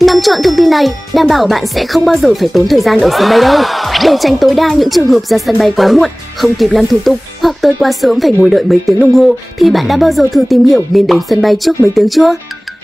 Nắm chọn thông tin này, đảm bảo bạn sẽ không bao giờ phải tốn thời gian ở sân bay đâu. Để tránh tối đa những trường hợp ra sân bay quá muộn, không kịp làm thủ tục hoặc tới quá sớm phải ngồi đợi mấy tiếng đồng hồ thì bạn đã bao giờ thử tìm hiểu nên đến sân bay trước mấy tiếng chưa?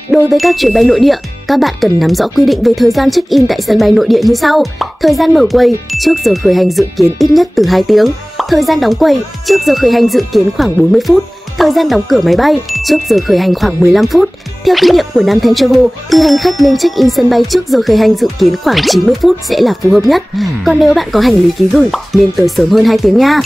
Đối với các chuyến bay nội địa, các bạn cần nắm rõ quy định về thời gian check-in tại sân bay nội địa như sau. Thời gian mở quầy trước giờ khởi hành dự kiến ít nhất từ 2 tiếng. Thời gian đóng quầy trước giờ khởi hành dự kiến khoảng 40 phút. Thời gian đóng cửa máy bay trước giờ khởi hành khoảng 15 phút. Theo kinh nghiệm của Nam Thanh Travel thì hành khách nên check-in sân bay trước giờ khởi hành dự kiến khoảng 90 phút sẽ là phù hợp nhất. Còn nếu bạn có hành lý ký gửi nên tới sớm hơn 2 tiếng nha.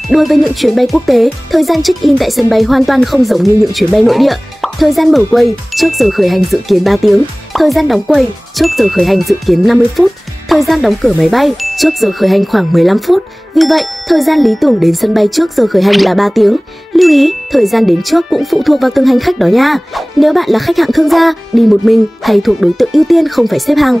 Đối với những chuyến bay quốc tế, thời gian check-in tại sân bay hoàn toàn không giống như những chuyến bay nội địa. Thời gian mở quầy trước giờ khởi hành dự kiến 3 tiếng, thời gian đóng quầy trước giờ khởi hành dự kiến 50 phút, thời gian đóng cửa máy bay trước giờ khởi hành khoảng 15 phút. Vì vậy, thời gian lý tưởng đến sân bay trước giờ khởi hành là 3 tiếng. Lưu ý, thời gian đến trước cũng phụ thuộc vào từng hành khách đó nha. Nếu bạn là khách hạng thương gia, đi một mình hay thuộc đối tượng ưu tiên không phải xếp hàng,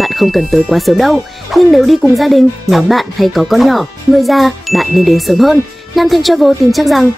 bạn không cần tới quá sớm đâu. Nhưng nếu đi cùng gia đình, nhóm bạn hay có con nhỏ, người già, bạn nên đến sớm hơn. Nam Thanh Travel tin chắc rằng